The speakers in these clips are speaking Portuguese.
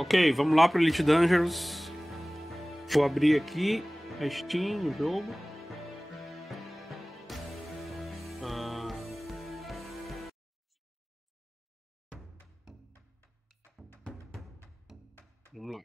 Ok, vamos lá para Elite Dangerous. Vou abrir aqui a Steam, o jogo. Ah. O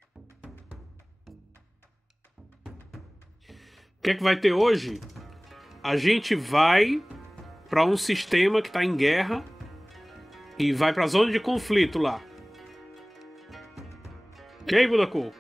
que é que vai ter hoje? A gente vai para um sistema que está em guerra e vai para a zona de conflito lá. Ok, Budaku?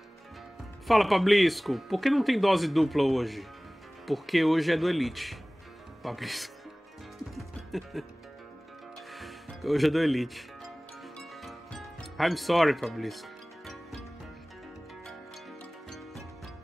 Fala, Pablisco. Por que não tem dose dupla hoje? Porque hoje é do Elite. Pablisco. hoje é do Elite. I'm sorry, Pablisco.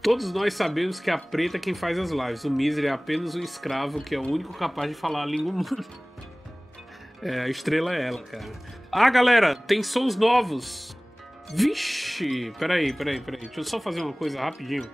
Todos nós sabemos que a preta é quem faz as lives. O Misery é apenas um escravo que é o único capaz de falar a língua humana. É, a estrela é ela, cara. Ah, galera, tem sons novos. Vixe! Peraí, peraí, peraí. Deixa eu só fazer uma coisa rapidinho.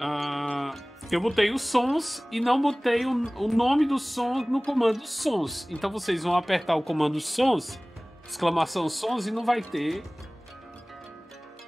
Ah, eu botei os sons e não botei o, o nome do som no comando sons. Então vocês vão apertar o comando sons, exclamação sons, e não vai ter.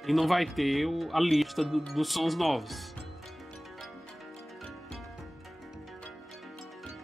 E não vai ter o, a lista do, dos sons novos.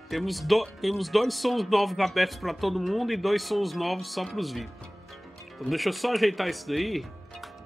Temos, do, temos dois sons novos abertos para todo mundo e dois sons novos só para os VIP. Então deixa eu só ajeitar isso daí.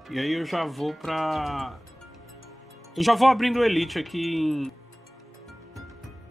E aí eu já vou pra. Eu já vou abrindo o Elite aqui em...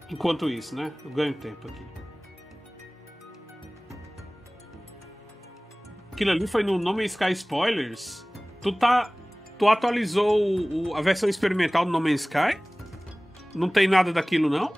enquanto isso, né? Eu ganho tempo aqui. Aquilo ali foi no No Man's Sky Spoilers. Tu tá. Tu atualizou o, a versão experimental do No Man's Sky? Não tem nada daquilo, não?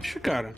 Ixi, cara.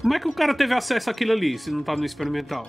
Como é que o cara teve acesso àquilo ali, se não tá no experimental?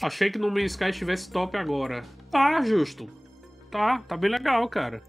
Achei que no Man's Sky estivesse top agora. Tá, justo. Tá, tá bem legal, cara.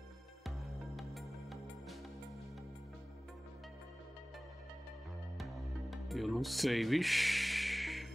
Eu não sei, vixi.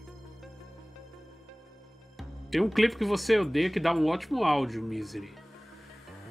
Tem um clipe que você odeia que dá um ótimo áudio, Misery.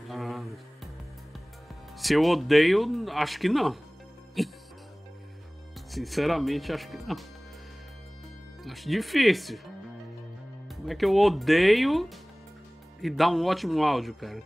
Ah. Se eu odeio, acho que não. Sinceramente, acho que não. Acho difícil. Como é que eu odeio e dá um ótimo áudio, cara?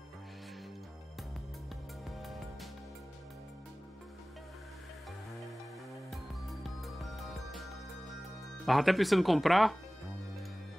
Tava até pensando em comprar.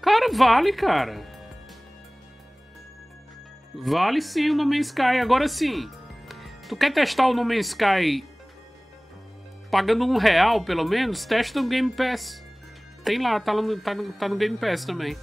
Cara, vale, cara. Vale sim o No Man's Sky. Agora sim, tu quer testar o No Man's Sky pagando um real pelo menos? Testa no Game Pass. Tem lá, tá no, tá no, tá no Game Pass também.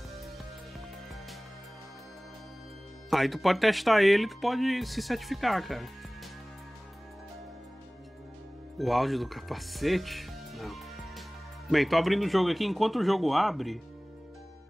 Aí tu pode testar ele, tu pode se certificar, cara. O áudio do capacete? Não. Bem, tô abrindo o jogo aqui. Enquanto o jogo abre,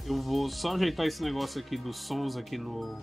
eu vou só ajeitar esse negócio aqui dos sons aqui no,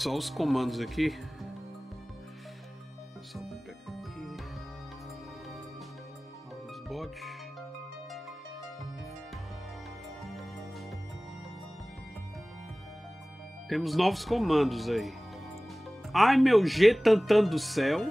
só os comandos aqui. Só pegar aqui. Os bots. Temos novos comandos aí. Ai meu G tantando do céu.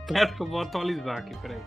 Espera que eu vou atualizar aqui, peraí.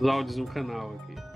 Os áudios no canal aqui.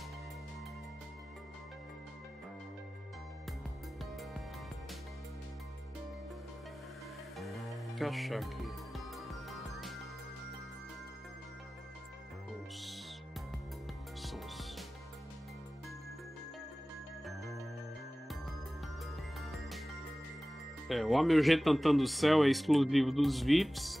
O Homem G Tantando o Céu é exclusivo dos VIPs.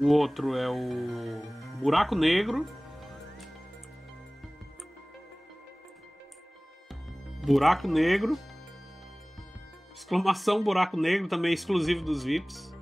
O outro é o Buraco Negro. Buraco Negro. Exclamação Buraco Negro também exclusivo dos VIPs.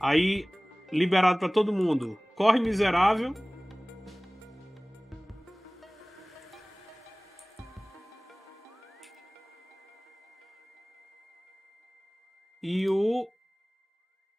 Aí, liberado para todo mundo. Corre miserável.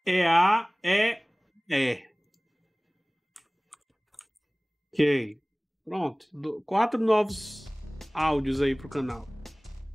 EA é E. Ok. Pronto. Do, quatro novos áudios aí pro canal.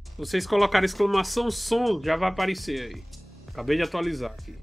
Se vocês colocarem exclamação som, já vai aparecer aí. Acabei de atualizar aqui.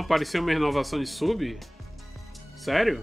Apareceu uma renovação de sub? Sério?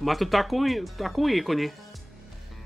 Mas tu tá com, tá com ícone.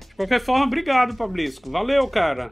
De qualquer forma, obrigado, Pablisco. Valeu, cara.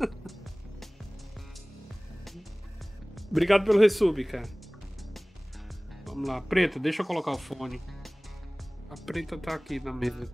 obrigado pelo resub, cara. Vamos lá. Preta, deixa eu colocar o fone. A preta tá aqui na mesa.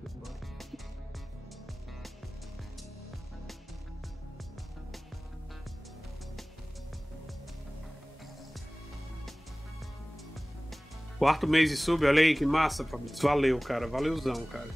Quarto mês de sub, olha aí que massa, Fabrício. Valeu, cara. Valeuzão, cara.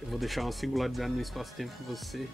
Eu vou deixar uma singularidade no espaço-tempo com você.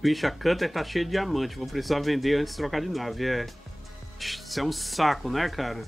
Bicho, a Cutter tá cheia de diamante. Vou precisar vender antes de trocar de nave. É. Isso é um saco, né, cara?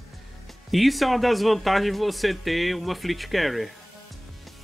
Isso é uma das vantagens de você ter uma Fleet Carrier.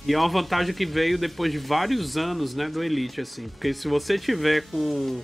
E é uma vantagem que veio depois de vários anos, né, do Elite, assim. Porque se você tiver com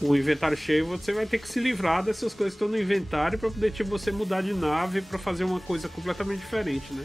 o inventário cheio, você vai ter que se livrar dessas coisas que estão no inventário para poder tipo, você mudar de nave para fazer uma coisa completamente diferente, né?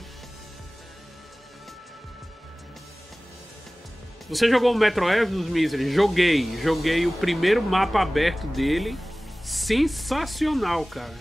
Você jogou o Metro Exodus, Misery? Joguei. Joguei o primeiro mapa aberto dele. Sensacional, cara.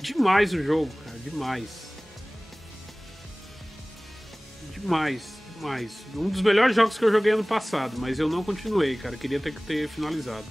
Demais o jogo, cara. Demais. Demais mais. Um dos melhores jogos que eu joguei ano passado, mas eu não continuei, cara. Queria ter que ter finalizado.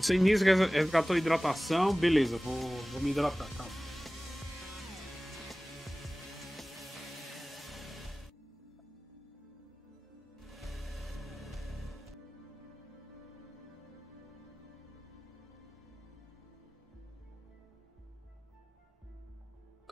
Sem nisso, resgatou hidratação. Beleza, vou, vou me hidratar, calma.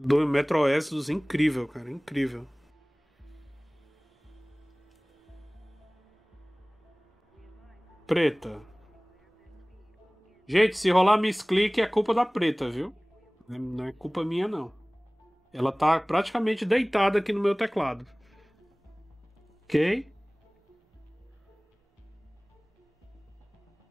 Do Metro Exodus, incrível, cara, incrível. Preta. Gente, se rolar misclick é culpa da preta, viu? Não é culpa minha, não. Ela tá praticamente deitada aqui no meu teclado. Ok?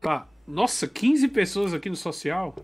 Tá. Nossa, 15 pessoas aqui no social.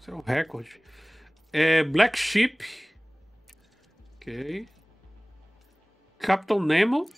Isso é um recorde. É Black Sheep. Ok. Captain Nemo.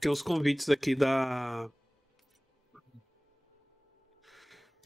Tem os convites aqui da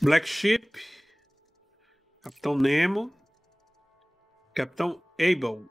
Black Sheep, Capitão Nemo, Capitão Abel.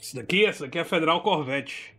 Isso daqui, essa daqui é a Federal Corvette.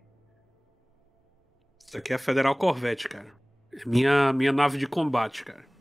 Isso daqui é a Federal Corvette, cara. É minha, minha nave de combate, cara.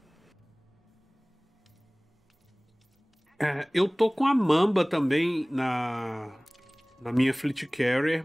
É, eu tô com a Mamba também na, na minha Fleet Carrier,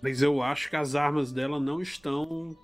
mas eu acho que as armas dela não estão.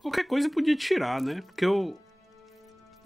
Qualquer coisa podia tirar, né? Porque eu,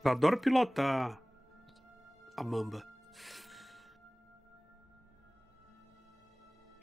eu adoro pilotar a Mamba.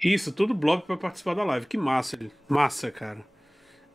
Isso, tudo Blob para participar da live. Que massa, massa, cara.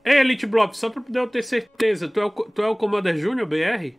Ei, Elite Blob, só pra poder eu ter certeza, tu é o, tu é o Commander Júnior BR?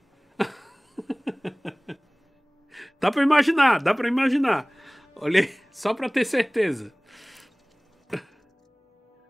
Dá pra imaginar, dá pra imaginar. Olhei só pra ter certeza.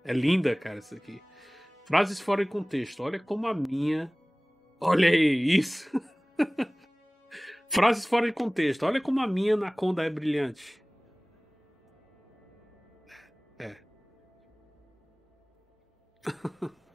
É linda, cara, isso aqui. Frases fora de contexto. Olha como a minha. Olha aí, isso. Frases fora de contexto. Olha como a minha na Conda é brilhante. É.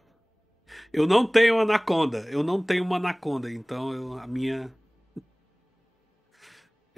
Eu não tenho anaconda. Eu não tenho uma anaconda, então eu, a minha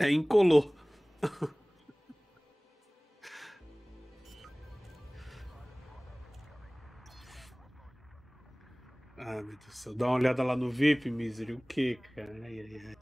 é incolor. Ah, meu Deus do céu. Dá uma olhada lá no VIP, Misery. O que, cara? Ai, ai, ai.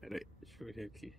Peraí, deixa eu ver aqui.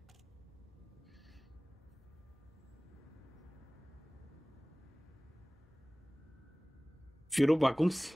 Virou bagunça?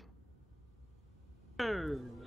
É,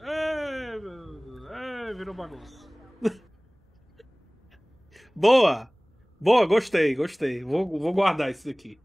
é, é, virou bagunça. Boa! Boa, gostei, gostei. Vou, vou guardar isso daqui.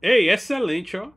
Ei, excelente, ó.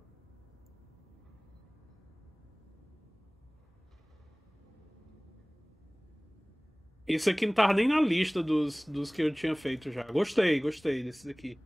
Isso aqui não tava nem na lista dos, dos que eu tinha feito já. Gostei, gostei desse daqui.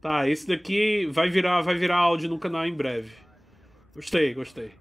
Tá, esse daqui vai virar, vai virar áudio no canal em breve. Gostei, gostei.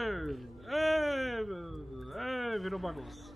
É, é, é, virou bagunça.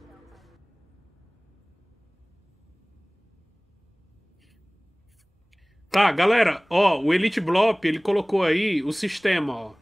Tá, galera, ó, o Elite Blop, ele colocou aí o sistema, ó.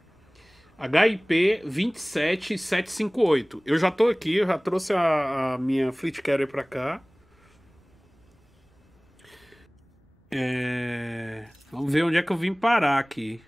HIP 27758. Eu já tô aqui, eu já trouxe a, a minha Fleet Carrier pra cá. É... Vamos ver onde é que eu vim parar aqui.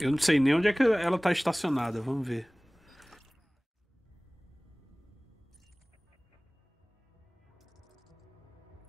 Eu não sei nem onde é que ela tá estacionada, vamos ver.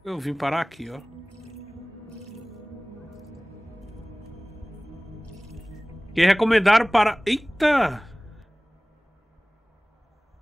Eu vim parar aqui, ó. Que recomendaram para. Eita!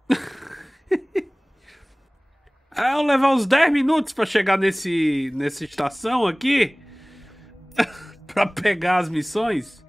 ah, eu levar uns 10 minutos para chegar nesse nessa estação aqui para pegar as missões.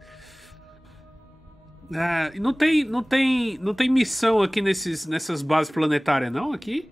Ah, não tem não tem não tem missão aqui nesses nessas bases planetárias não aqui?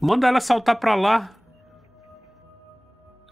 Manda ela saltar para lá.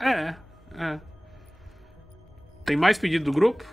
É, é. Tem mais pedido do grupo?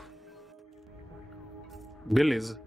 Beleza.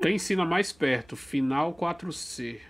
Tem ensina mais perto, final 4C.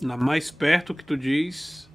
Na mais perto que tu diz.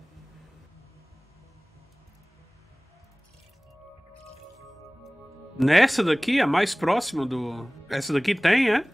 Nessa daqui, a mais próxima do. Essa daqui tem, é?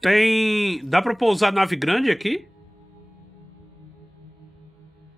Tem. Dá pra pousar nave grande aqui?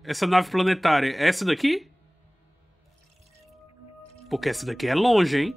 Essa nave planetária. Essa daqui? Porque essa daqui é longe, hein?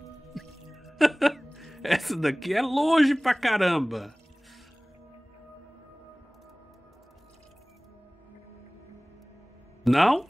essa daqui é longe pra caramba. Não?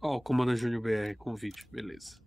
Ó, oh, Júnior BR, convite, beleza.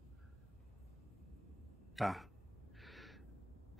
Tá.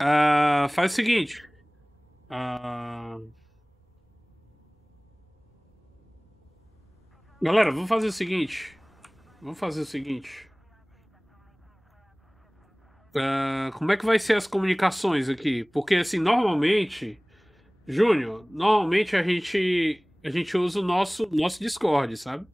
Uh, faz o seguinte. Uh... Galera, vamos fazer o seguinte. Vamos fazer o seguinte. Uh, como é que vai ser as comunicações aqui? Porque assim, normalmente, Júnior, normalmente a gente a gente usa o nosso nosso Discord, sabe?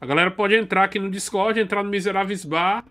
A galera pode entrar aqui no Discord, entrar no Miseráveis Bar.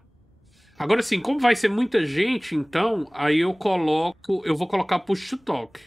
Agora sim, como vai ser muita gente, então, aí eu coloco. Eu vou colocar push to talk.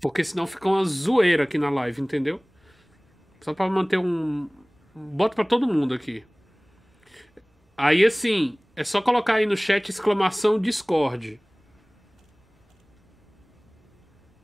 Porque senão fica uma zoeira aqui na live, entendeu? Só para manter um. Bota para todo mundo aqui. Aí assim, é só colocar aí no chat exclamação Discord.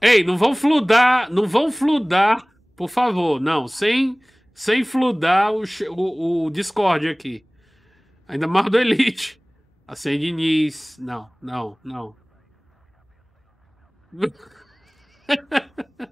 Ei, não vão fludar, não vão fludar, por favor, não, sem sem fludar o, o, o Discord aqui. Ainda mais do Elite. Acende Diniz. Não, não, não.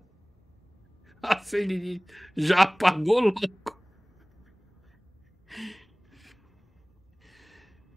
Acende Diniz. Já apagou louco.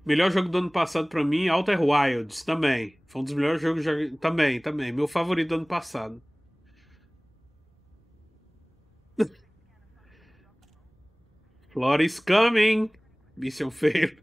Melhor jogo do ano passado pra mim, Outer Wilds, também. Foi um dos melhores jogos. Também, também. Meu favorito do ano passado. Flora is coming! Mission fail.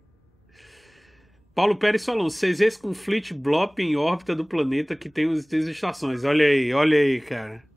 Paulo Pérez falou: CZs com Fleet Blop em órbita do planeta que tem as estações. Olha aí, olha aí, cara.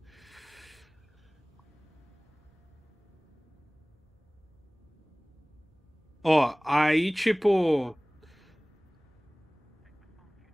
Ó, aí tipo.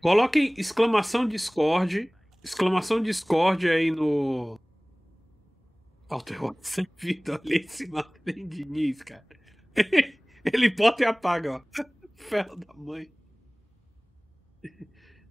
Coloquem exclamação Discord. Exclamação Discord aí no. Alter sem vida, olha esse Martin Diniz, cara. Ele bota e apaga, ó. Ferro da mãe.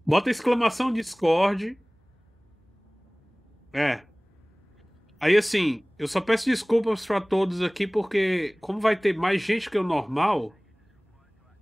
Bota exclamação Discord. É. Aí assim, eu só peço desculpas para todos aqui, porque como vai ter mais gente que o normal.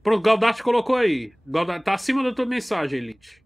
Pronto, Galdart colocou aí. Galdart, tá acima da tua mensagem, Elite.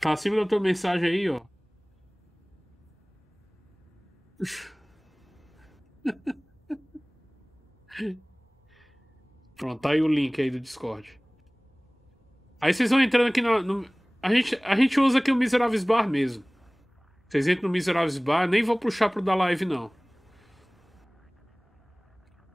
Tá acima da tua mensagem aí, ó. Pronto, tá aí o link aí do Discord. Aí vocês vão entrando aqui no. no a, gente, a gente usa aqui o Miseráveis Bar mesmo. Vocês entram no Miseráveis Bar, nem vou puxar pro da live, não.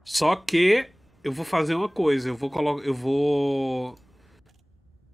Só que eu vou fazer uma coisa, eu vou colocar. Eu vou.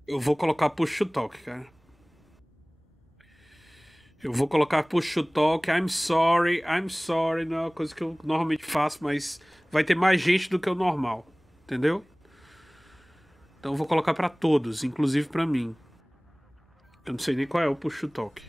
Eu vou colocar push to talk, cara. Eu vou colocar push to talk, I'm sorry, I'm sorry, não é uma coisa que eu normalmente faço, mas vai ter mais gente do que o normal. Entendeu? Então eu vou colocar para todos, inclusive para mim. Eu não sei nem qual é o push to talk.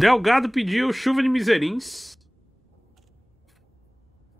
Delgado pediu chuva de miserins.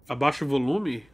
Abaixa o volume.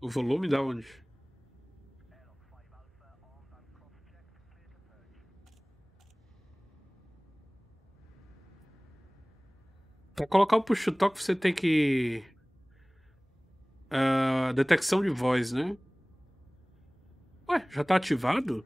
O volume da onde? Para colocar o push você tem que uh, detecção de voz, né? Ué, já tá ativado?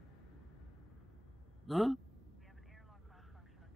Hã?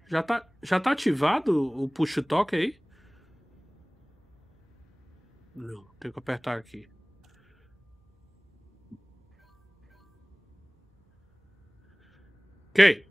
Já tá, já tá ativado o push talk aí? Não, tem que apertar aqui. Ok.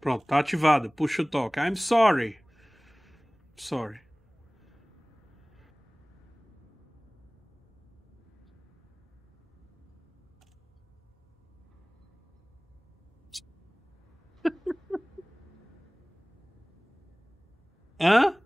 Pronto, tá ativado. Puxa o toque. I'm sorry. Sorry. Hã?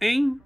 Hein?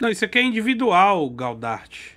Não, isso aqui é individual, Galdart.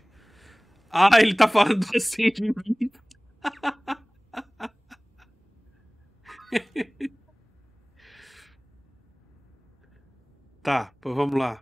Ah, ele tá falando assim de mim. tá, pois vamos lá.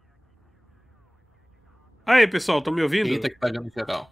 Aí, pessoal, estão me ouvindo? Eita, que pagando geral.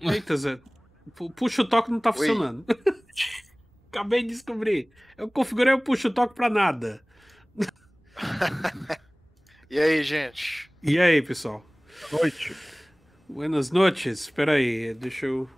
Eita, Zé. Puxa o toque não tá funcionando. Acabei de descobrir. Eu configurei o puxa o toque pra nada. e aí, gente? E aí, pessoal? Boa noite. Buenas noites. Espera aí, deixa eu...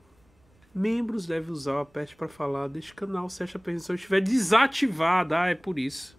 Membros devem usar o aperte para falar deste canal se esta permissão estiver desativada. Ah, é por isso.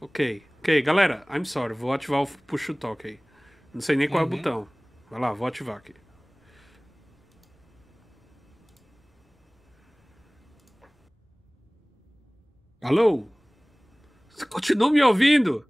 Ok. Ok, galera, I'm sorry. Vou ativar o push talk aí. Não sei nem qual uhum. é o uhum. botão. Vai lá, vou ativar aqui. Alô? Você continua me ouvindo?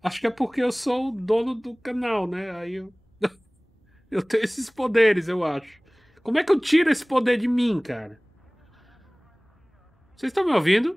Acho que é porque eu sou o dono do canal, né? Aí eu. eu tenho esses poderes, eu acho. Como é que eu tiro esse poder de mim, cara? Vocês estão me ouvindo?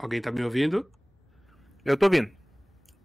Alguém tá me ouvindo? Eu tô ouvindo.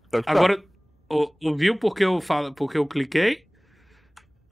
Tô Agora, ouviu porque eu falo, porque eu cliquei?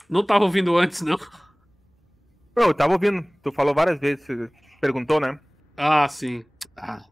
Não tava ouvindo antes, não? Não, eu tava ouvindo. Tu falou várias vezes, perguntou, né? Ah, sim. Ah.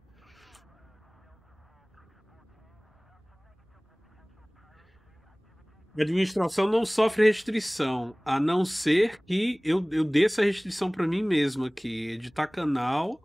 A administração não sofre restrição, a não ser que eu, eu dê essa restrição para mim mesmo aqui. Editar canal.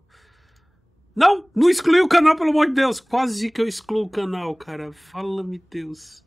Não! Não exclui o canal, pelo amor de Deus! Quase que eu excluo o canal, cara. Fala-me, Deus.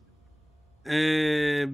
É...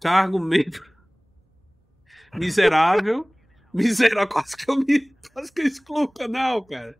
Cargo membro. Miserável. Miserável. Quase que eu me. Quase que eu excluo o canal, cara.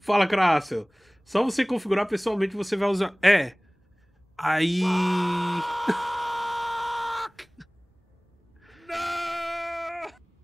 Fala, Crácio. Só você configurar pessoalmente você vai usar. É. Aí.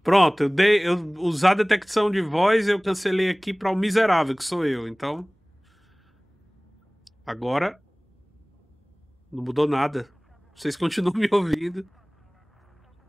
Pronto, eu dei. Eu usar a detecção de voz, eu cancelei aqui para o miserável, que sou eu. Então. Agora. Não mudou nada. Vocês continuam me ouvindo.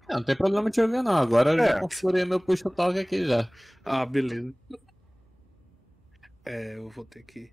Não, não tem problema te ouvir, não. Agora eu É. já configurei meu push to talk aqui já. Ah, beleza. É, eu vou ter que.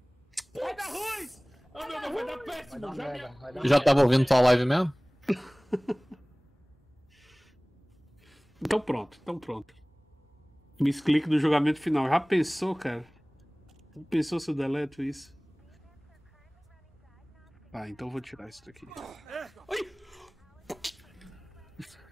Vai dar ruim! Ah, meu Deus, vai dar péssimo! Já me... Já tava ouvindo tua live mesmo? Então pronto, então pronto. Misclick do julgamento final. Já pensou, cara? Já pensou se eu deleto isso? Ah, então eu vou tirar isso daqui.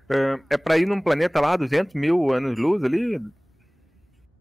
É, é pra ir num planeta lá, 200 mil anos-luz ali?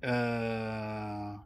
Ah,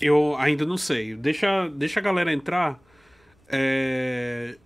Eu ainda não sei. Deixa, deixa a galera entrar. É...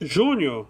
Júnior.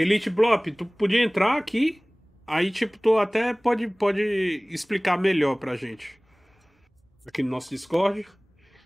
Elite Blop, tu podia entrar aqui? Aí, tipo, tu até pode, pode explicar melhor pra gente. Aqui no nosso Discord.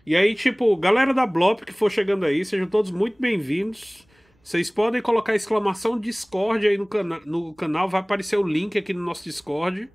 E aí, tipo, galera da Blop que for chegando aí, sejam todos muito bem-vindos. Vocês podem colocar exclamação Discord aí no, cana no canal, vai aparecer o link aqui no nosso Discord.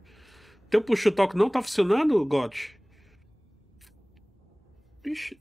Teu push talk não tá funcionando, God? Ixi.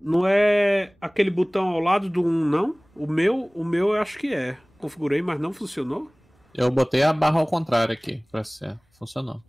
Não é aquele botão ao lado do 1, não? O meu, o meu eu acho que é. Configurei, mas não funcionou. Eu botei a barra ao contrário aqui pra ser. Funcionou.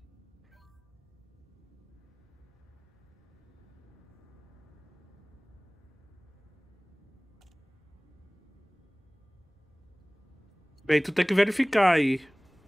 Bem, tu tem que verificar aí.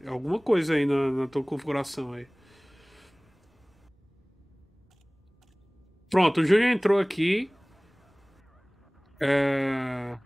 Alguma coisa aí na, na tua configuração aí. Pronto, o Júnior entrou aqui. É...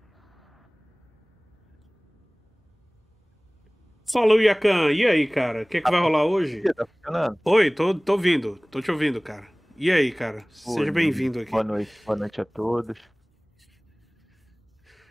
Falou, Yakan. E aí, cara? O que, é que vai rolar hoje? Tá funcionando? Oi, tô, tô ouvindo. Tô te ouvindo, cara. E aí, cara? Seja bem-vindo aqui. Boa noite, boa noite a todos.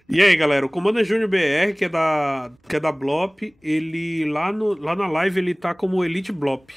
E aí, galera, o Comando Júnior BR, que é da que é da Blop, ele lá no lá na live ele tá como Elite Blop.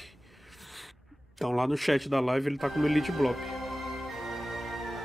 Então lá no chat da live ele tá como Elite Blop.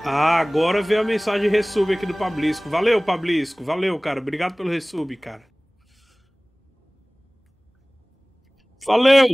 Ah, agora veio a mensagem resub aqui do Pablisco. Valeu, Pablisco. Valeu, cara. Obrigado pelo resub, cara. Valeu!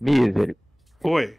Misery, Oi.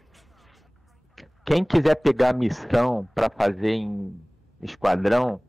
quem quiser pegar missão pra fazer em esquadrão,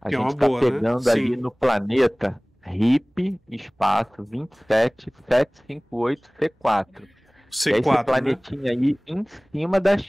a Que é gente tá boa, né? pegando ali Sim. no planeta RIP espaço 27758 C4. é esse C4, né? planetinha aí em cima das,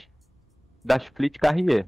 das Fleet Carrier.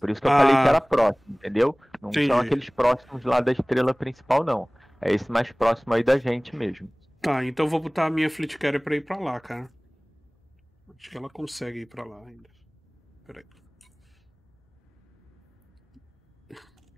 Por isso que eu Ah. falei que era próximo, entendeu? Não Entendi. são aqueles próximos lá da estrela principal, não. É esse mais próximo aí da gente mesmo. Tá, então eu vou botar a minha Fleet Carrier pra ir pra lá, cara. Acho que ela consegue ir pra lá ainda. Peraí.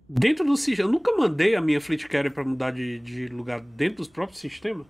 Dentro do sistema. Eu nunca mandei a minha Fleet Carrier pra mudar de, de lugar dentro dos próprios sistemas.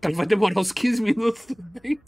Ela vai demorar uns 15 minutos também.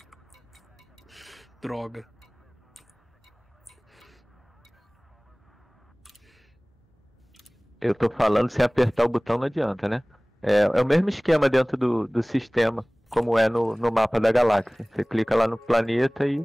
Droga. Eu tô falando, se apertar o botão não adianta, né? É, é o mesmo esquema dentro do, do sistema, como é no, no mapa da galáxia. Você clica lá no planeta e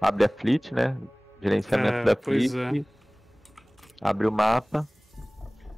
abre a fleet, né? Gerenciamento É, da fleet. Abre o mapa.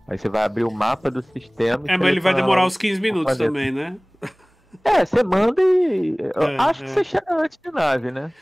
Aí você vai abrir o mapa do sistema. É, mas ele vai demorar uns 15 minutos também, né? É, você manda e. É, acho que é. você chega antes de nave, né?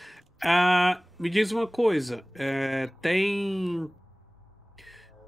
Ah, me diz uma coisa. é, tem.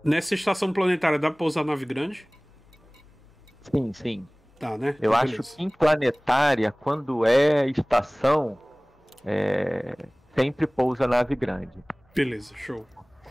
Nessa estação planetária dá pra pousar nave grande? Sim, sim. Tá, né? Eu Então, acho beleza. que em planetária, quando é estação, é, sempre pousa nave grande. Beleza, show.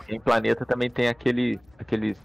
Em planeta também tem aquele, aqueles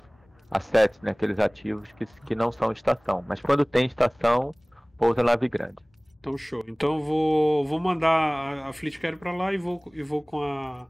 assets, né, aqueles ativos que, que não são estação. Mas quando tem estação, pousa nave grande. Então, show. Então, eu vou, vou mandar a, a Fleet Carrier pra lá e vou, e vou com a,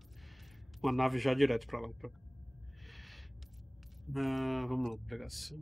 com a nave já direto pra lá. Pra... Ah, vamos lá, pegação.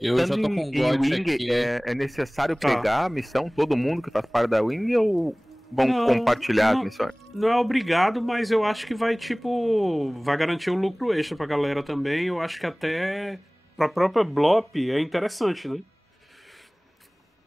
Eu já Tanto tô em- com o em God Wing, aqui. é, é necessário Tá. pegar a missão, todo mundo que faz parte da Wing, ou vão Não, compartilhar não. as missões? Não é obrigado, mas eu acho que vai, tipo. Vai garantir um lucro extra pra galera também. Eu acho que até pra própria Blop é interessante, né?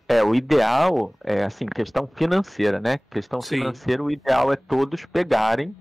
É, o ideal é assim, questão financeira, né? Questão Sim. financeira, o ideal é todos pegarem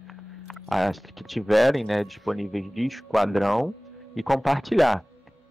as que tiverem, né, disponíveis de esquadrão e compartilhar.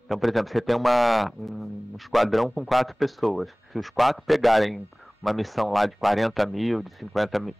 Então, por exemplo, você tem uma, um esquadrão com quatro pessoas. Se os quatro pegarem uma missão lá de 40 mil, de 50 mil,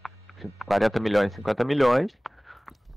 40 milhões, 50 milhões,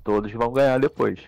todos vão ganhar depois.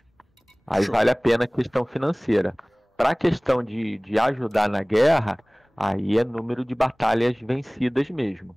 Aí Show. vale a pena a questão financeira. Para a questão de, de ajudar na guerra, aí é número de batalhas vencidas mesmo.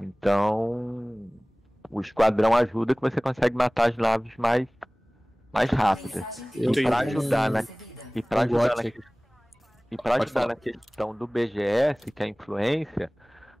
Então, o esquadrão ajuda que você consegue matar as naves mais, mais rápidas. Eu Entendi. Para ajudar na, e para ajudar, na, e pra ajudar na questão do BGS, que é a influência,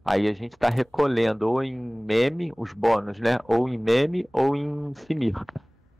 aí a gente está recolhendo ou em meme, os bônus, né? Ou em meme ou em Simir.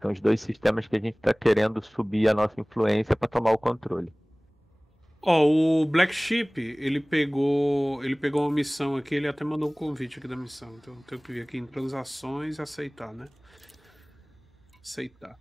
São os dois sistemas que a gente está querendo subir a nossa influência para tomar o controle. Ó, o Black Sheep, ele pegou. Ele pegou uma missão aqui, ele até mandou um convite aqui da missão. Então eu tenho que vir aqui em transações e aceitar, né? Aceitar.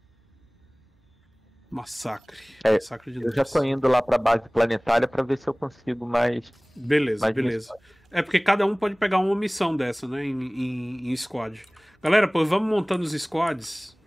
Massacre. É, Massacre de Eu já naves. estou indo lá para a base planetária para ver se eu consigo mais. Beleza, mais beleza. É porque cada um pode pegar uma missão dessa, né? Em, em, em squad. Galera, pô, vamos montando os squads.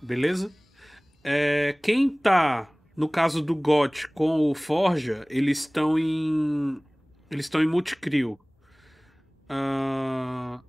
Beleza? É, quem tá, no caso do GOT com o Forja, eles estão em. Eles estão em multicrio. Ah,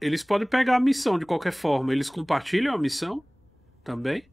eles podem pegar a missão de qualquer forma. Eles compartilham a missão também?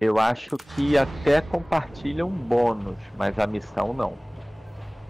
Eu acho que até compartilham bônus, mas a missão não.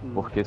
Hum. Porque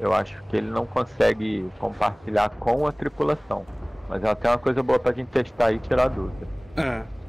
eu acho que ele não consegue compartilhar com a tripulação. Mas é até uma coisa boa pra gente testar e tirar dúvida. É.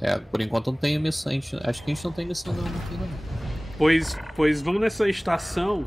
É, por enquanto não tem missão. a gente- acho que a gente não tem missão não, não. Pois, pois vão nessa estação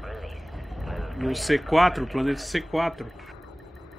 no C4, planeta C4.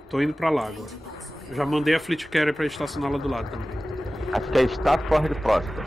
Tô indo pra lá agora. Já mandei a Fleet Carrier pra estacionar lá do lado também. Acho que é Stafford Prosper.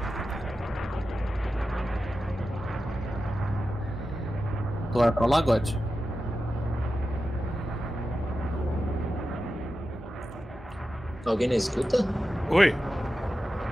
Tu vai pra lá, God? Alguém na escuta? Oi?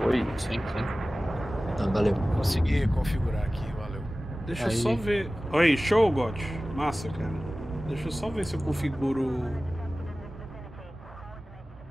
Oi. Sim, sim. Ah, valeu. Consegui configurar aqui, valeu. Deixa eu Aí. só ver. Oi, show, God. Massa, cara. Deixa eu só ver se eu configuro.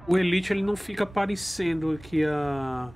O Elite ele não fica aparecendo aqui a.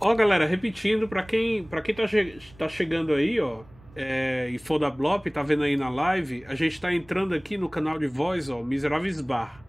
Ó, galera, repetindo, pra quem, pra quem tá, che- tá chegando aí, ó, é, e for da Blop, tá vendo aí na live, a gente tá entrando aqui no canal de voz, ó, Miseráveis Bar.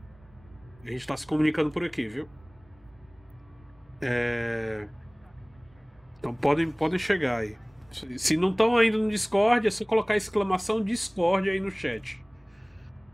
A gente tá se comunicando por aqui, viu? É... Então podem, podem chegar aí. Se- não estão ainda no Discord, é só colocar exclamação Discord aí no chat.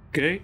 Ok?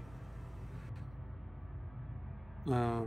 Ah,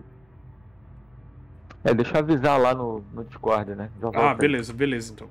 É, deixa eu avisar lá no, no Discord, né? Já ah, beleza, beleza então.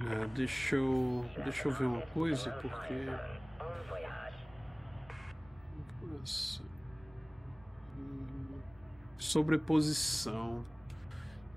É, deixa eu. Deixa eu ver uma coisa, porque. Nossa. Sobreposição.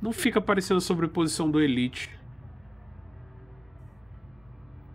Não fica aparecendo a sobreposição do Elite.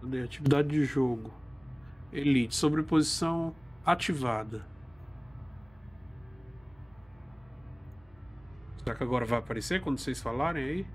Cadê? Atividade de jogo. Elite. Sobreposição ativada. Será que agora vai aparecer quando vocês falarem aí?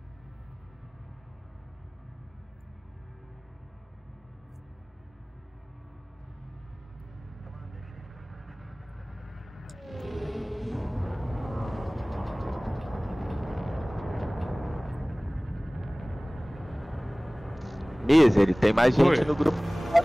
Misery, tem mais gente Oi. no grupo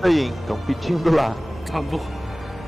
aí, hein? Estão pedindo lá. Tá bom.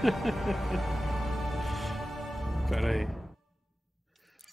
Pera aí.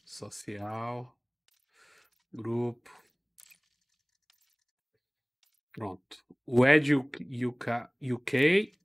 Social. Grupo. Pronto. O Ed UK, UK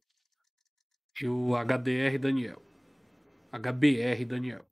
e o HDR Daniel. HBR Daniel.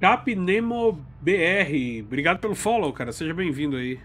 Capnemo BR, obrigado pelo follow, cara. Seja bem-vindo aí.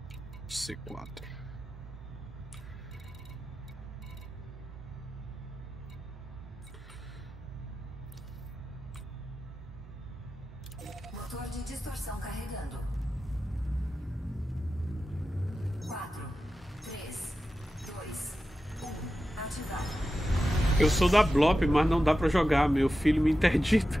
Sou da Blop, mas não dá pra jogar. Meu filho me interdita.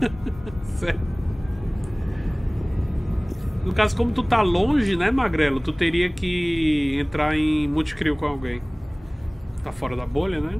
Sério. No caso, como tu tá longe, né, Magrelo? Tu teria que entrar em multicrio com alguém. Tá fora da bolha, né?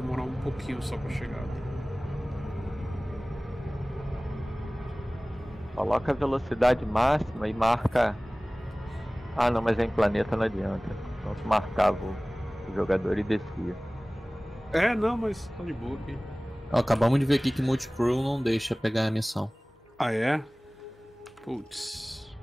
Demorar um pouquinho só pra chegar. Coloca a velocidade máxima e marca. Ah não, mas é em planeta não adianta. Então tu marcava o, jogador e descia. É, não, mas tá de boa aqui. Acabamos de ver aqui que Multicrew não deixa pegar a missão. Ah, é? Putz.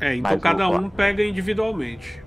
É, então Mas cada um pega individualmente.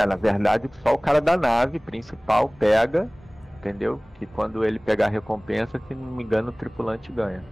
É, na verdade, só o cara da nave principal pega, entendeu? Que quando ele pegar a recompensa, se não me engano, o tripulante ganha.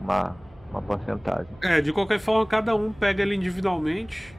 Uma, uma porcentagem. É, de qualquer forma, cada um pega ele individualmente.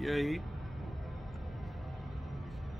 E aí.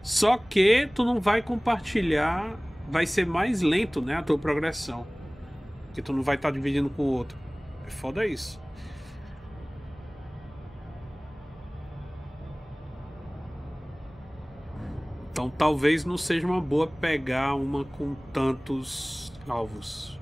Só que tu não vai compartilhar. Vai ser mais lento, né? A tua progressão. Porque tu não vai estar dividindo com o outro. É foda isso. Então talvez não seja uma boa pegar uma com tantos alvos.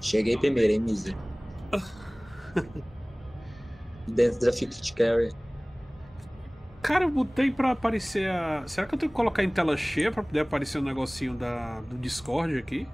Cheguei primeiro, hein, Miser? Dentro da Fictit Carrier. Cara, eu botei pra aparecer a. Será que eu tenho que colocar em tela cheia pra poder aparecer o negocinho da... do Discord aqui?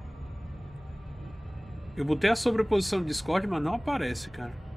Eu botei a sobreposição do Discord, mas não aparece, cara.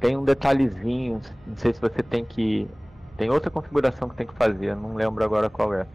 Tem um detalhezinho, não sei se você tem que. Tem outra configuração que tem que fazer, não lembro agora qual é.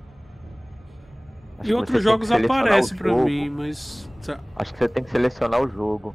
Acho E outros jogos aparecem pra jogo. mim, mas. tá- Acho que você tem que selecionar o jogo.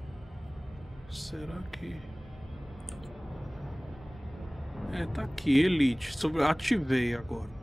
Será que. É, tá aqui, Elite. Sobre... Ativei agora.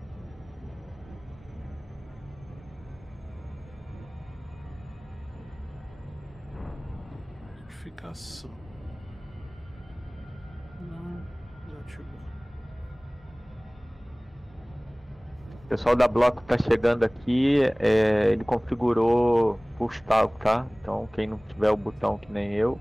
Pessoal da Bloco tá chegando aqui, é, ele configurou push talk, tá? Então quem não tiver o botão que nem eu,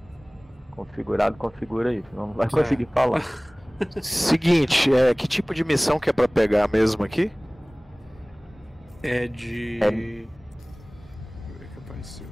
configurado, configura isso, senão não vai conseguir falar. Seguinte, é, que tipo de missão que é pra pegar mesmo aqui? É de. É. Deixa eu ver o que apareceu.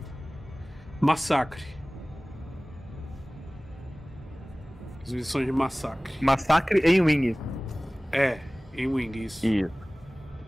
Massacre. As missões de massacre. Massacre em Wing. É, em Wing, isso. Isso,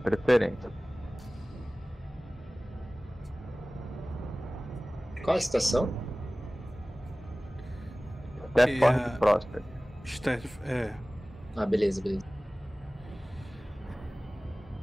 preferência. Qual a estação? Stafford É. e Prosper. Stat- É. Ah, beleza, beleza.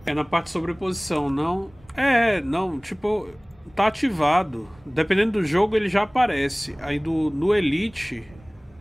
É na parte de sobreposição, não. É, não, tipo, tá ativado. Dependendo do jogo, ele já aparece. Aí do, no Elite,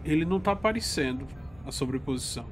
ele não tá aparecendo a sobreposição.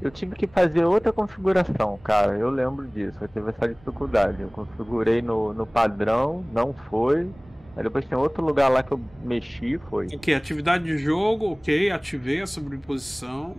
Eu tive que fazer outra configuração, cara. Eu lembro disso. Eu tive essa dificuldade. Eu configurei no, no padrão, não foi. Aí depois tem outro lugar lá que eu mexi, foi. Ok, atividade de jogo, ok, ativei a sobreposição.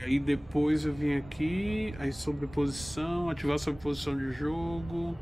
Aí depois eu vim aqui, aí sobreposição, ativar a sobreposição de jogo.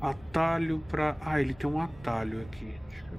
Atalho pra. Ah, ele tem um atalho aqui. Deixa eu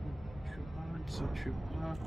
ativar, desativar.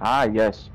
Ah, yes.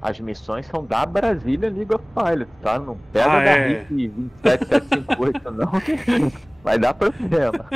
as missões são da Brasília League of Pilots, tá? Não pega Ah, da é. RIP 27758 não, que vai dar problema.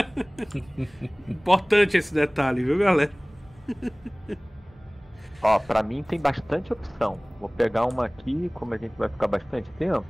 Importante esse detalhe, viu, galera? Ó, pra mim tem bastante opção. Vou pegar uma aqui, como a gente vai ficar bastante tempo.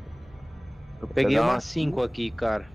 Eu peguei uma 5 aqui, cara.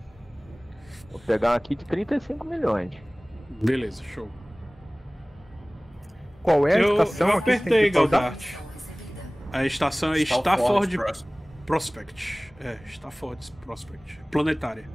Vou pegar uma aqui de 35 milhões. Beleza, show. Qual é a eu, estação eu aqui que tem apertei? Galdart. A estação é Stafford Stafford Pros- Prospect. É, Stafford Prospect. Planetária.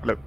Valeu.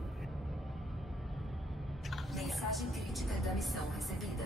Mensagem crítica da missão recebida.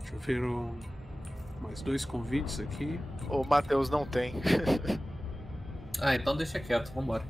Deixa eu ver o... mais dois convites aqui. O Matheus não tem. Ah, então deixa quieto, vambora.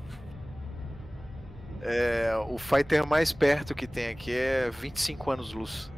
É, o fighter mais perto que tem aqui é 25 anos luz.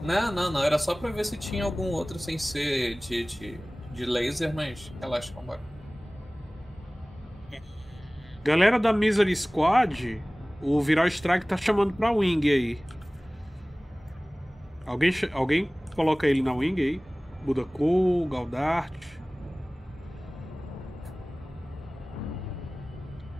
Não, não, não. Era só pra ver se tinha algum outro sem ser de, de, de laser, mas relaxa, vambora. Galera da Misery Squad, o Viral Strike tá chamando pra Wing aí. Alguém, alguém coloca ele na Wing aí? Budaku, Galdart.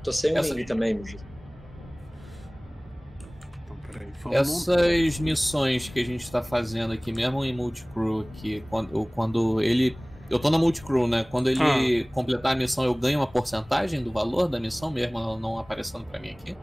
Tô sem Essa- wing também. Então, peraí. Vamos Essas missões que a gente tá fazendo aqui, mesmo em multicrew aqui, quando, quando ele. Eu tô na multicrew, né? Quando ele completar a missão, eu ganho uma porcentagem do valor da missão, mesmo ela não aparecendo pra mim aqui.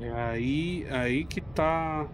É aí, aí que tá.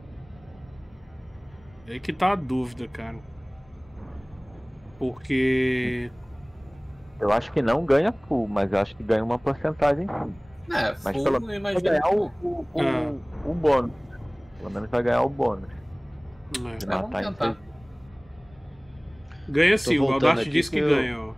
É aí que tá a dúvida, cara. Porque. Eu acho que não ganha full, mas eu acho que ganha uma porcentagem sim. É, Mas full, pelo- eu Vai ganhar o, o, o, Ah. o bônus. Pelo menos vai ganhar o bônus. é, De É, vamos tentar. Ganha sim, o aqui disse que, que ganha, ó.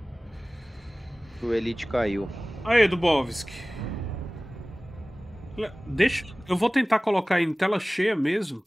O Elite caiu. Aí, Dubovski. Deixa. Eu vou tentar colocar em tela cheia mesmo.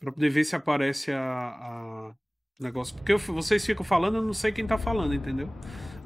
Pra poder ver se aparece a. a negócio. Porque eu- vocês ficam falando, eu não sei quem tá falando, entendeu?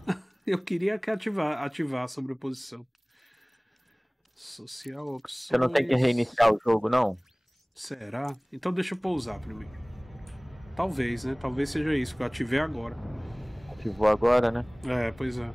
eu queria que ativar, ativar a sobreposição. Social opções. Você não tem que reiniciar o jogo, não? Será? Então deixa eu pousar primeiro. Talvez, né? Talvez seja isso, que eu ativei agora. Ativou agora, né? É, pois é.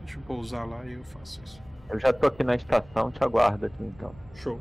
Deixa eu pousar lá e eu faço isso. Eu já tô aqui na estação, te aguardo aqui então. Show.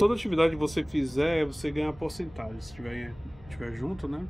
Toda atividade que você fizer, você ganha porcentagem. Se tiver, tiver junto, né?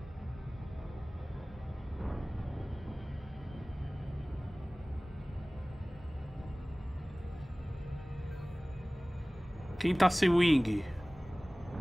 Quem tá sem wing?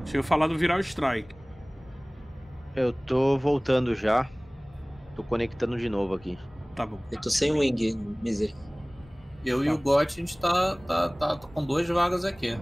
Deixa eu falar do Viral Strike. Eu tô voltando já. Tô conectando de novo aqui. Tá bom. Eu tô sem wing, Miser. Eu e o Got, a gente tá, tá, tá com duas vagas aqui.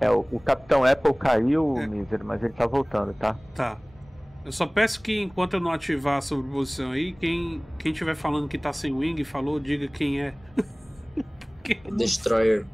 É, o, o Capitão Apple caiu, É. Miser, mas ele tá voltando, tá? tá. Eu só peço que enquanto eu não ativar a sobreposição aí, quem, quem tiver falando que tá sem wing, falou, diga quem é. Não Destroyer.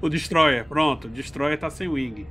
O Destroyer, pronto. O Destroyer tá sem wing.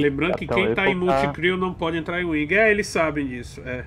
Lembrando que Capitão quem tá em multicrew não pode entrar em wing. É, eles sabem disso. É.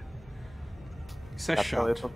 Isso é Capitão chato.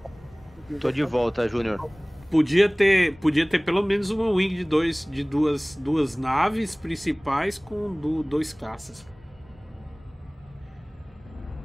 Tô de volta, Júnior. Podia ter, podia ter pelo menos uma wing de, dois, de duas, duas naves principais com du- dois caças.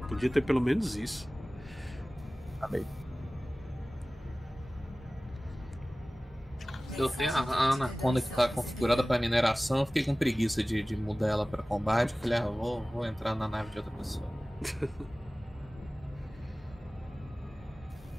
Podia ter pelo menos isso. Amei. Eu tenho a, a Anaconda que tá configurada pra mineração, eu fiquei com preguiça de, de mudar ela pra combate. Falei, ah, vou, vou entrar na nave de outra pessoa.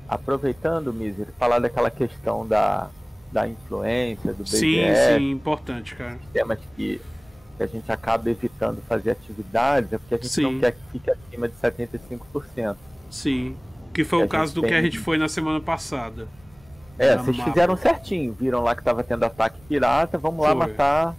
Aproveitando, Miser, falar daquela questão da, da influência, do BDS, Sim, sim, importante, cara. temas que, que a gente acaba evitando fazer atividades, é porque a gente Sim. não quer que fique acima de 75%. Sim. Que foi A o caso do que a gente foi na semana passada. É, vocês mapa. fizeram certinho, viram lá que tava tendo ataque pirata, vamos lá Foi. matar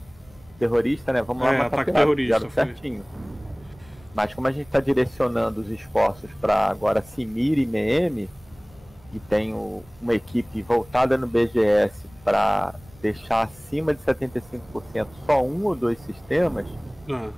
terrorista, né? Vamos lá É, matar ataque pirata, terrorista, fizeram foi. certinho. Mas como a gente está direcionando os esforços para agora Simir e MEM, e tem o- uma equipe voltada no BGS para deixar acima de 75% só um ou dois sistemas, Ah,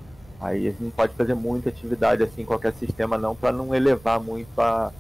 aí a gente não pode fazer muita atividade assim em qualquer sistema não, para não elevar muito a,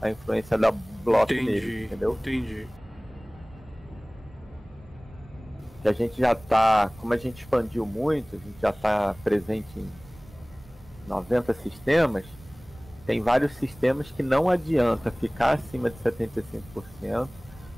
a influência da block nele, entendi. entendeu? Entendi. Que a gente já está, como a gente expandiu muito, a gente já está presente em 90 sistemas, tem vários sistemas que não adianta ficar acima de 75%,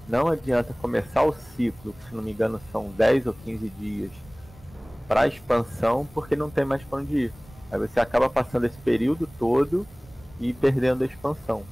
não adianta começar o ciclo, que se não me engano são 10 ou 15 dias, para expansão, porque não tem mais para onde ir. Aí você acaba passando esse período todo e perdendo a expansão.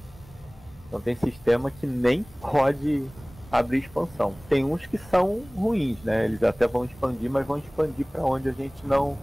Então tem sistema que nem pode abrir expansão. Tem uns que são ruins, né? Eles até vão expandir, mas vão expandir para onde a gente não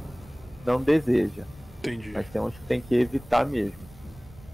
não deseja. Entendi. Mas tem uns que tem que evitar mesmo.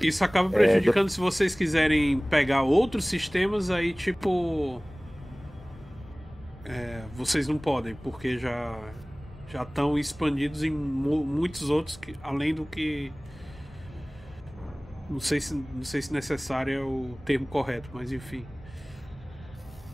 Isso acaba prejudicando se vocês quiserem pegar outros sistemas, aí tipo. é, vocês não podem, porque já já estão expandidos em mu- muitos outros, que, além do que. Não sei, se, não sei se necessário é o termo correto, mas enfim.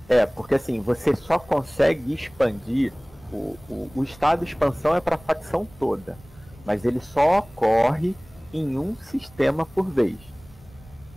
É, porque assim, você só consegue expandir. O, o, o estado de expansão é para a facção toda, mas ele só ocorre em um sistema por vez.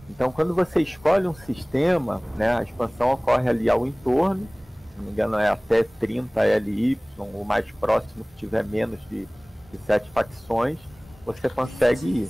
Então, quando você escolhe um sistema, né, a expansão ocorre ali ao entorno, se não me engano é até 30 LY, o mais próximo que tiver menos de, de 7 facções, você consegue ir.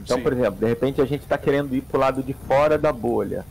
Então, Sim. por exemplo, de repente a gente está querendo ir para o lado de fora da bolha,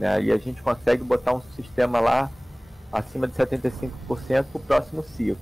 né, e a gente consegue botar um sistema lá acima de 75% para o próximo ciclo.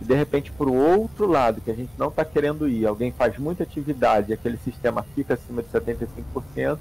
E de repente, para o outro lado, que a gente não está querendo ir, alguém faz muita atividade e aquele sistema fica acima de 75%,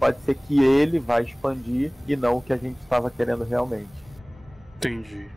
pode ser que ele vai expandir e não o que a gente estava querendo realmente. Entendi.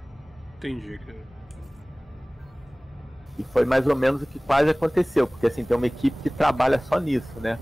Entendi, cara. E foi mais ou menos o que quase aconteceu, porque assim, tem uma equipe que trabalha só nisso, né?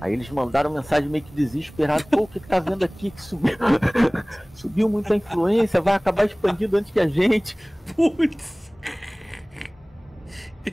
Aí eles mandaram mensagem meio que desesperado, pô, o que, que tá vendo aqui que subiu? subiu muito a influência, vai acabar expandindo antes que a gente. Putz!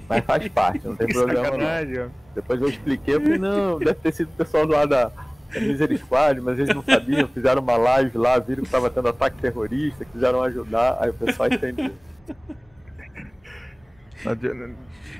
Mas faz parte, não tem Que problema não. Depois eu expliquei, eu falei, não, deve ter sido o pessoal lá da, da Misery Squad, mas eles não sabiam, fizeram uma live lá, viram que tava tendo ataque terrorista, quiseram ajudar, aí o pessoal entendeu.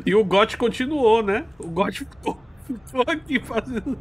E o GOT continuou, né? O GOT ficou, ficou aqui fazendo.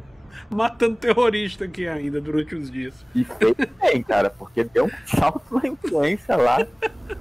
matando terrorista aqui ainda durante os dias. E fez bem, cara, porque deu um salto na influência lá.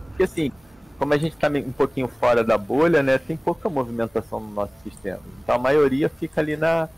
Porque assim, como a gente tá um pouquinho fora da bolha, né, tem pouca movimentação no nosso sistema. Então a maioria fica ali na,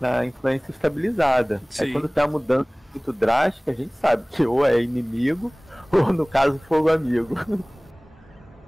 na influência estabilizada. Sim. Aí quando tem uma mudança muito drástica, a gente sabe que ou é inimigo, ou no caso, fogo amigo.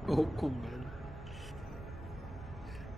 Ô, como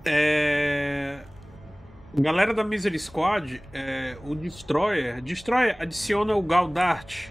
é... Galera da Misery Squad, é, o Destroyer. Destroyer adiciona o Galdart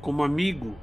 como amigo.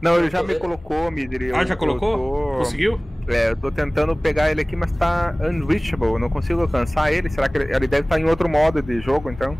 Não, ele já me colocou, Midri. ah, já colocou? tô- Conseguiu? É, eu tô tentando pegar ele aqui, mas tá unreachable. Eu não consigo alcançar ele. Será que ele, ele deve estar em outro modo de jogo, então?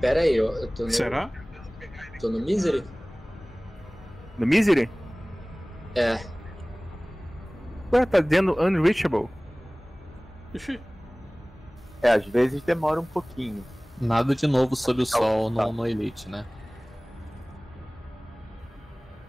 Pera aí, eu, eu tô no. Será? Tô no Misery? No Misery? É. Ué, tá dizendo unreachable. Ixi. É, às vezes demora um pouquinho. Nada de novo sob o sol tá. no, no Elite, né?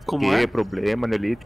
Como que é? problema no Elite.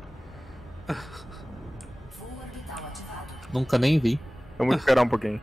Nunca nem vi. Vamos esperar um pouquinho.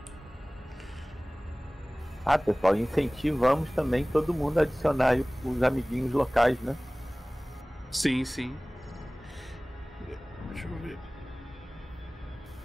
Ah, pessoal, incentivamos também todo mundo a adicionar os amiguinhos locais, né? Sim, sim. Deixa eu ver.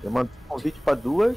Eu mandei um convite para duas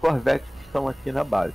Corvettes que estão aqui na base.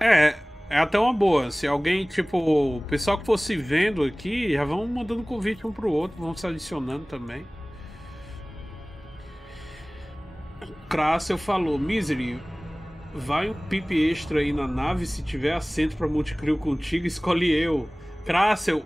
É, é até uma boa. Se alguém, tipo, o pessoal que fosse vendo aqui, já vão mandando convite um pro outro, vão se adicionando também. Crassel falou, Misery, vai um pip extra aí na nave, se tiver assento pra multicrew contigo, escolhe eu. Crassel,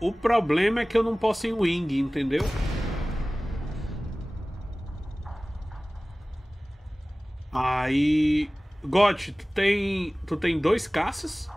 o problema é que eu não posso em wing, entendeu? Aí... Got, tu tem... Tu tem dois caças?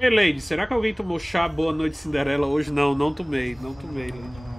Ei, Lady, será que alguém tomou chá Boa Noite Cinderela hoje? Não, não tomei, não tomei, Lady.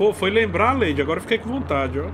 Pô, foi lembrar, Lady, agora fiquei com vontade, ó.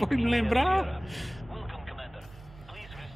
foi me lembrar.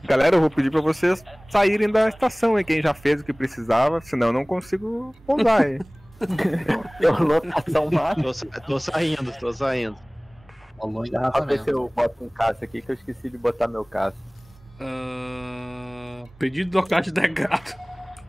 Galera, eu vou pedir pra vocês saírem da estação aí, quem já fez o que precisava, senão eu não consigo pousar aí. Deu lotação. Tô, tô saindo, tô saindo. Falou Deixa eu ver engarrafamento. se eu boto um caça aqui que eu esqueci de botar meu caça. Ah, pedido do Arcade Degrato.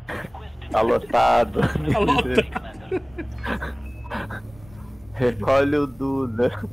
Tá lotado. Tá lotado. Recolhe o Duda.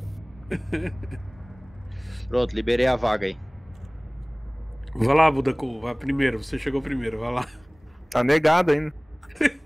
Pronto, liberei a vaga aí. Vai lá, Budaku, vai primeiro. Você chegou primeiro, vai lá. Tá negado ainda.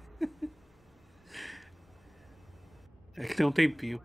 É que tem um tempinho.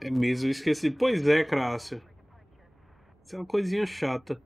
É mesmo, eu esqueci. Pois é, Crácia. Isso é uma coisinha chata.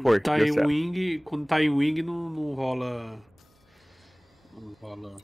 Foi, tá em wing, quando tá em wing não, não rola. Não rola.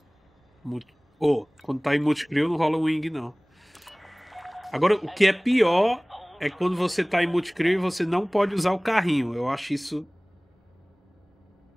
multi- Ô, quando tá em multicrew não rola wing não. Agora, o que é pior é quando você tá em multicrew e você não pode usar o carrinho. Eu acho isso.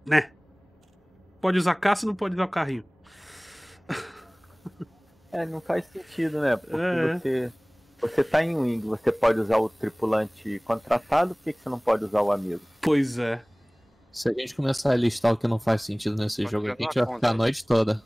Né? Pode usar caça não pode usar o carrinho. É, não faz sentido, né? Porque É. você, você tá em wing, você pode usar o tripulante contratado, por que, que você não pode usar o amigo? Pois é. Se a gente começar a listar o que não faz sentido nesse Pode jogo aqui, a gente vai conta ficar a noite toda.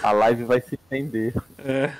A live vai se estender. É.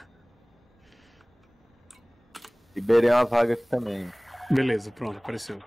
Liberei uma vaga aqui também. Beleza, pronto, apareceu.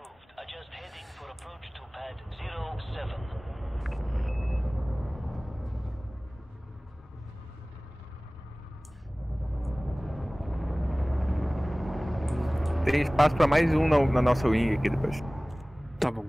Tem espaço pra mais um na, na nossa wing aqui depois. Tá bom.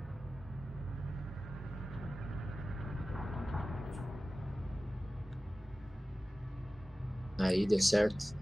Aí, deu certo.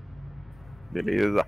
Beleza.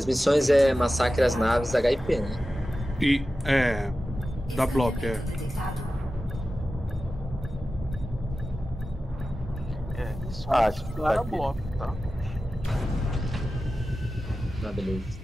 As missões é massacre às naves HIP, né? E. É. Da Blob, é. É, isso Ah, é acho que similar tá a aqui. bloco, tá? Ah, beleza.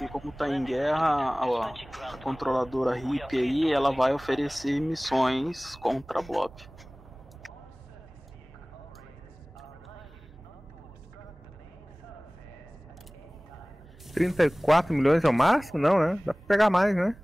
E como tá em guerra, a, a controladora RIP aí, ela vai oferecer missões contra a Blob. 34 milhões é o máximo? Não, né? Dá pra pegar mais, né?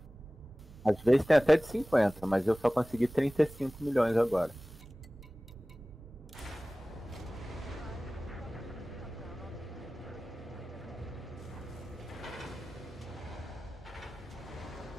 Às vezes tem até de 50, mas eu só consegui 35 milhões agora.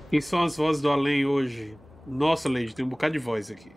Quem são as vozes do além hoje? Nossa, Lady, tem um bocado de voz aqui.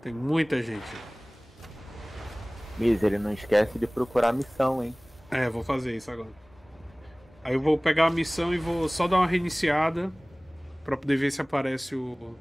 Tem muita gente. Misery, não esquece de procurar a missão, hein? É, vou fazer isso agora. Aí eu vou pegar a missão e vou só dar uma reiniciada pra poder ver se aparece o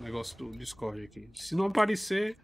negócio do Discord aqui. Se não aparecer,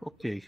ok.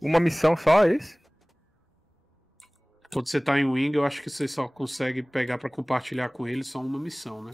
Uma missão só, é isso? Quando você tá em Wing, eu acho que você só consegue pegar pra compartilhar com ele só uma missão, né?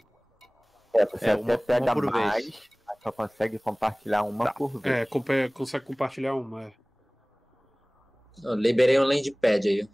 É, você É, até uma- pega uma por vez. mais, mas só consegue compartilhar uma Tá. por vez. É, consegue compartilhar uma. É. Eu liberei um landpad aí.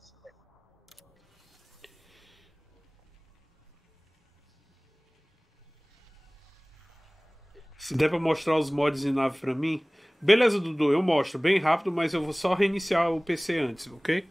Se der pra mostrar os mods de nave pra mim. Beleza, Dudu, eu mostro bem rápido, mas eu vou só reiniciar o PC antes, ok?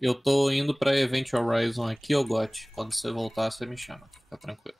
Eu tô indo pra Event Horizon aqui, ô Got. Quando você voltar, você me chama. Fica tranquilo.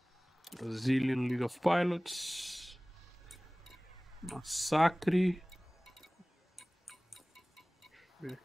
Brazilian League of Pilots. Massacre.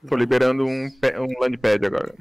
Tô liberando um, um landpad agora.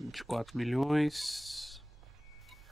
24 milhões.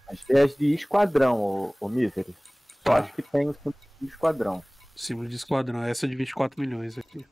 As ideias de esquadrão, o, o Misery. Só Tá. acho que tem o símbolo de esquadrão. Símbolo de esquadrão. Essa de 24 milhões aqui.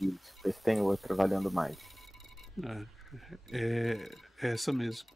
Isso. Vê se tem outra valendo mais. É, é, é essa mesmo.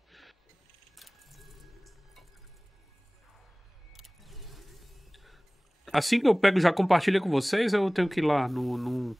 Assim que eu pego, já compartilha com vocês ou eu tenho que ir lá no. no...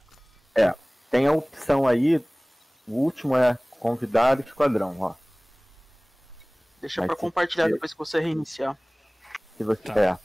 É, tem a opção aí. O último é convidar o esquadrão, ó. Deixa se- compartilhar se- depois que você reiniciar. Se você Tá. é,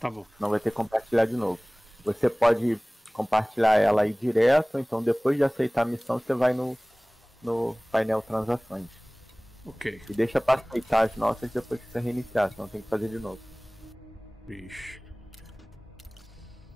Tá bom. não vai ter que compartilhar de novo. Você pode compartilhar ela aí direto, então depois de aceitar a missão, você vai no, no painel transações. Ok. E deixa pra aceitar as nossas depois que você reiniciar, senão tem que fazer de novo. Vixe.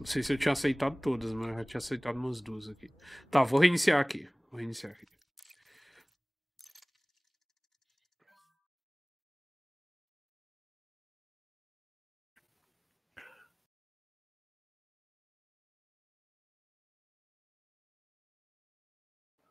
Não sei se eu tinha aceitado todas, mas eu já tinha aceitado umas duas aqui. Tá, vou reiniciar aqui. Vou reiniciar aqui.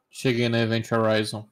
Cheguei na Event Horizon.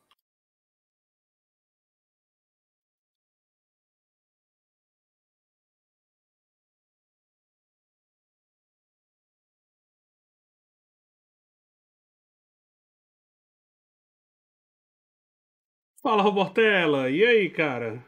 Fala, Robortella! E aí, cara?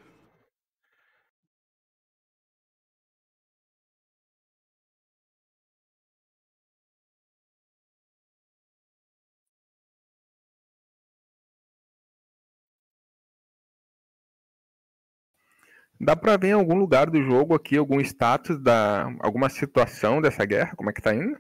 Dá pra ver em algum lugar do jogo aqui algum status da alguma situação dessa guerra? Como é que tá indo?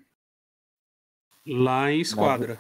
Lá em Esquadra.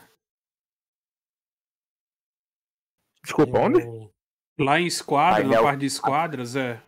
Desculpa, onde? Lá em Esquadra, na Painel parte de esquadras, é.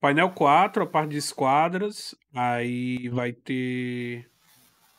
Painel 4, a parte de esquadras. Aí vai ter.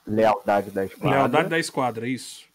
Lealdade da esquadra. Lealdade da esquadra, isso.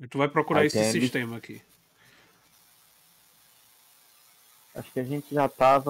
Aí tu vai procurar Aí esse ali- sistema aqui. Acho que a gente já tava